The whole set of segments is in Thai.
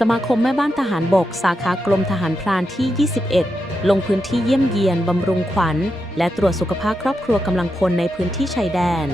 สมาคมแม่บ้านทหารบก สาขากรมทหารพรานที่ 21 ลงพื้นที่เยี่ยมเยียนบำรุงขวัญ และตรวจสุขภาพครอบครัวกำลังพลในพื้นที่ชายแดน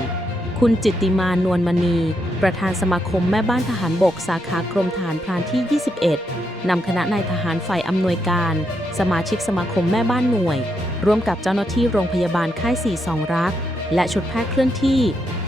คุณจิตติมานวลมณี ประธานสมาคมแม่บ้านทหารบก สาขากรมทหารพรานที่ 21 นำคณะนายทหารฝ่ายอำนวยการ สมาชิกสมาคมแม่บ้านหน่วย ร่วมกับเจ้าหน้าที่โรงพยาบาลค่ายสี่สองรัก และชุดแพทย์เคลื่อนที่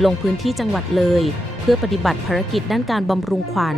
ลงพื้นที่จังหวัดเลย เพื่อปฏิบัติภารกิจด้านการบำรุงขวัญ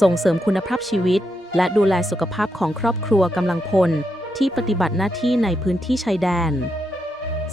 ส่งเสริมคุณภาพชีวิต และดูแลสุขภาพของครอบครัวกำลังพล ที่ปฏิบัติหน้าที่ในพื้นที่ชายแดน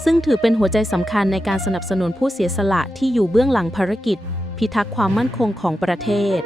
ซึ่งถือเป็นหัวใจสำคัญในการสนับสนุนผู้เสียสละที่อยู่เบื้องหลังภารกิจ พิทักษ์ความมั่นคงของประเทศ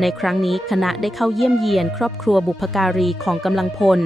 ในครั้งนี้คณะได้เข้าเยี่ยมเยียน ครอบครัวบุพการีของกำลังพล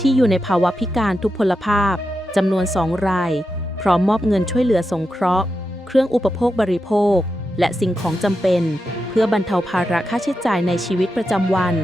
ที่อยู่ในภาวะพิการทุพพลภาพจำนวนสองราย พร้อมมอบเงินช่วยเหลือสงเคราะห์ เครื่องอุปโภคบริโภค และสิ่งของจำเป็น เพื่อบรรเทาภาระค่าใช้จ่ายในชีวิตประจำวัน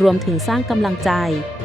รวมถึงสร้างกำลังใจ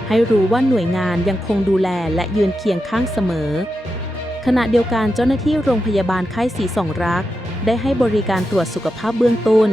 ให้รู้ว่าหน่วยงานยังคงดูแลและยืนเคียงข้างเสมอ ขณะเดียวกันเจ้าหน้าที่โรงพยาบาลค่ายสีสองรัก ได้ให้บริการตรวจสุขภาพเบื้องต้น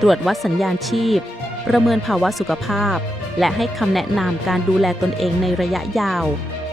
ตรวจวัดสัญญาณชีพ ประเมินภาวะสุขภาพ และให้คำแนะนำการดูแลตนเองในระยะยาว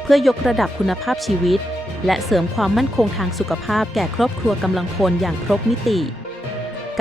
เพื่อยกระดับคุณภาพชีวิตและเสริมความมั่นคงทางสุขภาพแก่ครอบครัวกำลังพลอย่างครบมิติ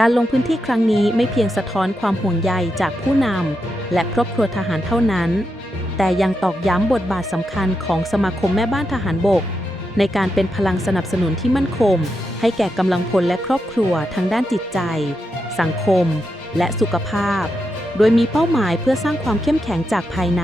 การลงพื้นที่ครั้งนี้ไม่เพียงสะท้อนความห่วงใยจากผู้นำและครอบครัวทหารเท่านั้น แต่ยังตอกย้ำบทบาทสำคัญของสมาคมแม่บ้านทหารบก ในการเป็นพลังสนับสนุนที่มั่นคง ให้แก่กำลังพลและครอบครัวทั้งด้านจิตใจ สังคม และสุขภาพ โดยมีเป้าหมายเพื่อสร้างความเข้มแข็งจากภายใน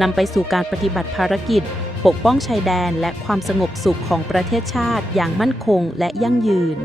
นำไปสู่การปฏิบัติภารกิจ ปกป้องชายแดนและความสงบสุขของประเทศชาติอย่างมั่นคงและยั่งยืน